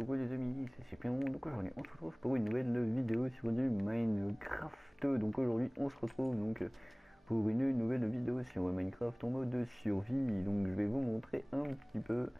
Coucou les amis, c'est Cyprien, donc aujourd'hui on se retrouve pour une nouvelle vidéo sur du Minecraft. Donc aujourd'hui on se retrouve donc pour une nouvelle vidéo sur Minecraft en mode survie. Donc je vais vous montrer un petit peu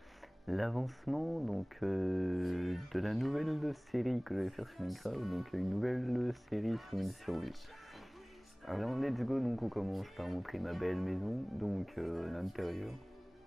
l'avancement donc euh, de la nouvelle série que je vais faire sur Minecraft. Donc une nouvelle série sur une survie. Alors let's go, donc on commence par montrer ma belle maison, donc euh, l'intérieur.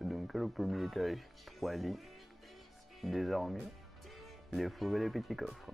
Donc le premier étage, 3 lits des armures, les faux et les petits coffres.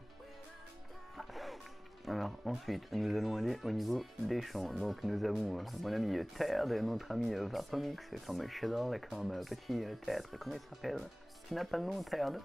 Alors ensuite, nous allons aller au niveau des champs. Donc nous avons euh, mon ami Ted et notre ami euh, Vapomix comme Shadow et comme petit Ted. Comment il s'appelle Tu n'as pas de nom Ted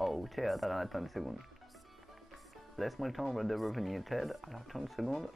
Oh Ted, alors attends une seconde. Laisse-moi le temps de revenir Ted. Alors attends une seconde.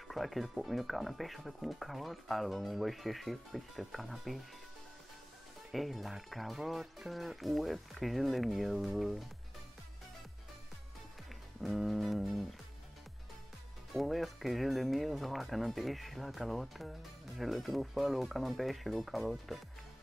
Je crois qu'il faut une canne à pêche avec une carotte. Alors on va chercher petite canne à pêche. Et la carotte, où est-ce que je l'ai mise? Hmm. Où est-ce que je l'ai mise? La à pêche la carotte Je le trouve pas le pêche et la carotte.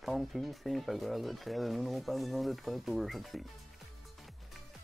Tant pis, c'est pas grave, nous n'avons pas besoin de toi pour aujourd'hui.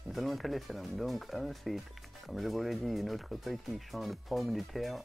Nous allons te laisser là. Donc ensuite, comme je vous l'ai dit, notre petit champ de pommes de terre,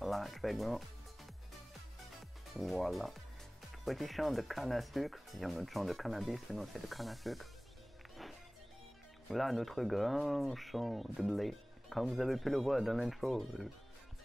là, très grand. Voilà petit champ de canne à sucre, il y a notre champ de cannabis, mais non, c'est de canne à sucre. Là, notre grand champ de blé. Comme vous avez pu le voir dans l'intro,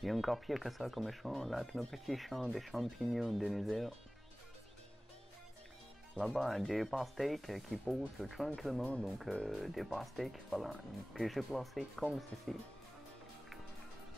il y a encore pire que ça comme champ. Là, notre petit champ de champignons de désert. Là-bas, des pastèques qui poussent tranquillement, donc euh, des pastèques, voilà, que j'ai placé comme ceci.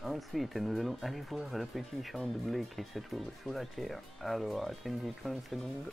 Ensuite, nous allons aller voir le petit champ de blé qui se trouve sous la terre. Alors, attendez 30 secondes.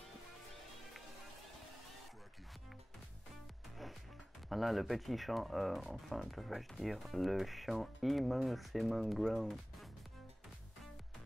Voilà le petit champ, euh, enfin, devrais-je dire, le champ immensément grand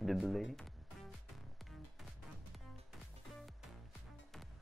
de blé.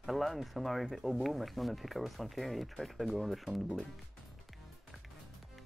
Voilà, nous sommes arrivés au bout. Maintenant, n'a plus qu'à ressentir. Est très très grand le champ de blé.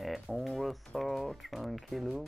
Et on ressort tranquillou.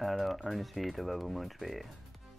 Alors ensuite on va vous montrer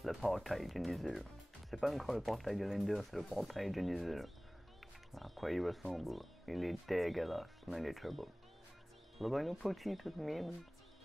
le portail de Nether. C'est pas encore le portail de l'Ender, c'est le portail de Nether. À quoi il ressemble? Il est dégueulasse, mais il est très beau. Là-bas une petite mine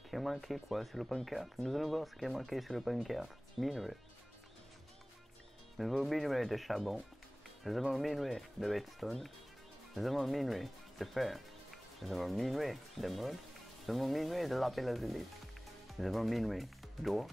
qui est marqué quoi sur le pancarte? Nous allons voir ce qui est marqué sur le pancarte. Minerai. Nouveau minerai de charbon. Nous avons un minerai de redstone. Nous avons un minerai de fer. Nous avons minerai de mode. Nous avons minerai de lapis lazuli. Nous avons minerai d'or.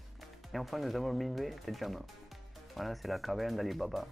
Et enfin, nous avons minerai de diamant. Voilà, c'est la caverne d'Alibaba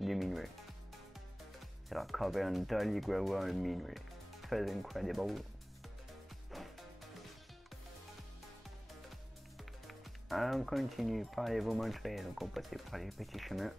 du minerai. C'est la caverne d'Ali Grower minerai. Très incroyable. On continue par les vous montrer. Donc, on passe par les petits chemins.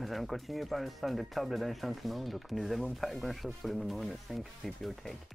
Nous allons continuer par une salle de table d'enchantement, donc nous n'avons pas grand chose pour le moment, on a 5 bibliothèques.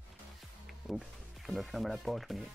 Oups, je me ferme la porte, on y est.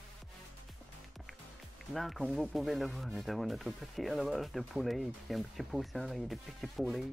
Là, comme vous pouvez le voir, nous avons notre petit élevage de poulets, qui est un petit poussin, là, il y a des petits poulets.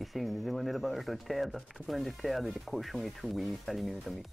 Ici, nous avons un élevage de terre, tout plein de terre, des cochons et tout, oui, salut mes amis.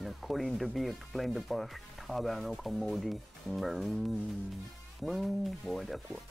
Une colline de bière, tout plein de vaches, tabernacle maudit. Bon, d'accord.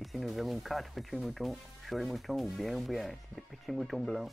Ici, nous avons quatre petits moutons sur les moutons ou bien ou bien, c'est des petits moutons blancs.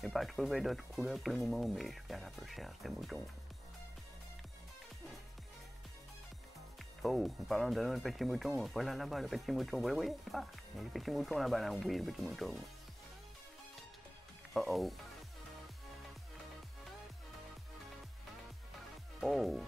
Je n'ai pas trouvé d'autres couleurs pour le moment, mais je vais à la recherche des moutons. Oh, en parlant d'un petit mouton, voilà là-bas le petit mouton, vous le voyez? Ah, il y a des petits moutons là-bas, là, oui, le petit mouton. Oh oh. Oh,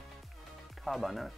tabarnak.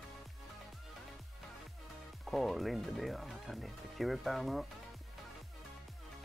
Colline de bière, attendez, petit réparement.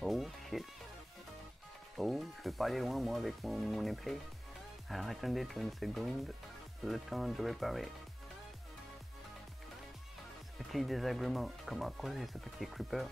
Oh shit. Oh, je vais pas aller loin moi avec mon, mon épée. Alors attendez 30 secondes, le temps de réparer. Ce petit désagrément, comment causer ce petit creeper?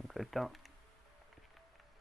Donc le temps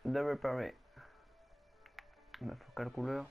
de réparer. Il me faut quelle couleur?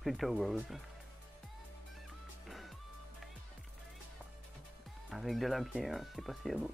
Plutôt rose. Avec de la pierre, c'est possible.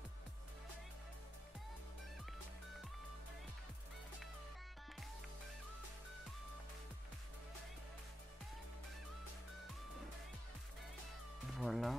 Voilà.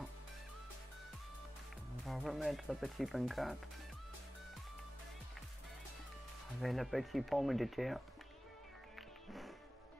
On va remettre le petit pancarte. Avec la petite pomme de terre.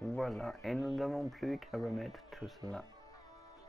Voilà, et nous n'avons plus qu'à remettre tout cela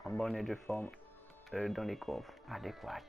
en bonne et due forme euh, dans les coffres adéquats.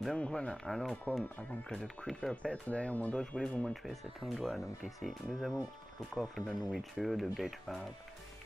Donc voilà, alors comme avant que le creeper pète derrière mon dos, je voulais vous montrer cet endroit. Donc ici, nous avons le coffre de nourriture, de betterave,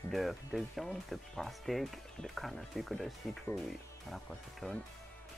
d'œufs, de viande, de pastèque, de canne à sucre, de citrouille. Voilà quoi ça donne.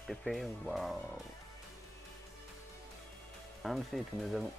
De fait, wow. Ensuite, nous avons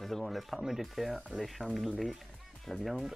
nous avons les pommes de terre, les chandeliers, la viande,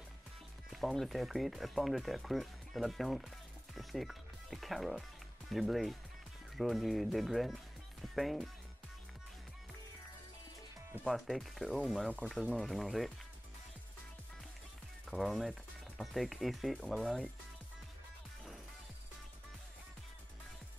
les pommes de terre cuites, les pommes de terre crues, de la viande, du sucre, des carottes, du blé, toujours du, des graines, du pain, du pastèque que, oh, malencontreusement, j'ai mangé. On va remettre la pastèque ici, voilà.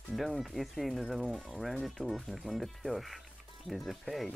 Donc, ici, nous avons rien du tout. Nous avons des pioches, des épées,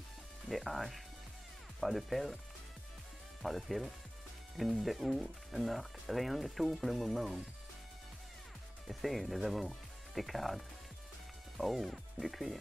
des haches, pas de pelle, pas de pile, une de ou, un arc, rien de tout pour le moment. Ici, nous avons des cadres, oh, du cuir,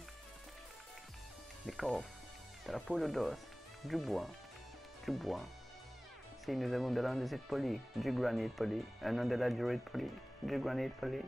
des coffres, de la poudre d'os, du bois, du bois. Ici, nous avons de l'andésite poli, du granit poli, un an de la durite poli, du granit poli.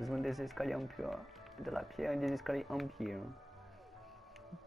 Nous avons des escaliers en pierre, de la pierre et des escaliers en pierre.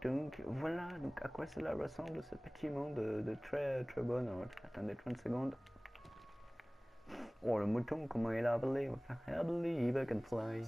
Donc voilà, donc à quoi cela ressemble ce petit monde de, très très bon. Attendez 30 secondes. Oh le mouton, comment il a appelé? I believe I can fly.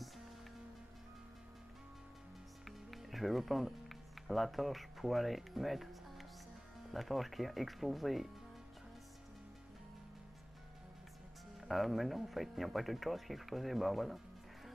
Je vais reprendre la torche pour aller mettre la torche qui a explosé. Ah mais non en fait, il n'y a pas de torche qui a explosé, bah voilà.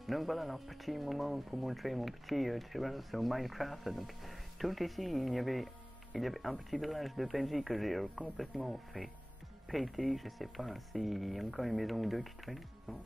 Donc voilà un petit moment pour montrer mon petit euh, terrain sur Minecraft. Donc tout ici, il y avait, il y avait un petit village de PNJ que j'ai complètement fait péter. Je sais pas s'il y a encore une maison ou deux qui traînent. Non?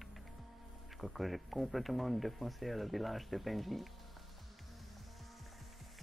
Je crois que j'ai complètement défoncé le village de PNJ.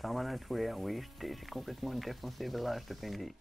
Sans ma oui, j'ai complètement défoncé le village de PNJ.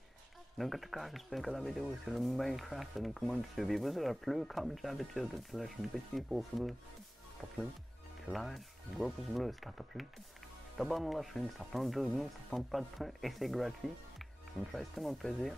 Donc en tout cas, j'espère que la vidéo sur le Minecraft donc comment survivre vous aura plu. Comme d'habitude, tu lâches un petit pouce bleu t'as plu, tu lâches gros pouce bleu si t'as plu. T'abonnes la chaîne, ça prend deux minutes, ça prend pas de temps et c'est gratuit. Ça me ferait extrêmement plaisir.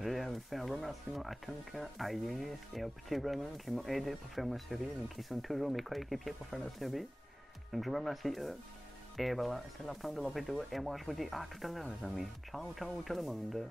J'ai fait un remerciement à Tonka, à Yunis et au petit Roman qui m'ont aidé pour faire ma série, donc ils sont toujours mes coéquipiers pour faire la série. Donc je remercie eux. Et voilà, c'est la fin de la vidéo et moi je vous dis à tout à l'heure les amis. Ciao ciao tout le monde.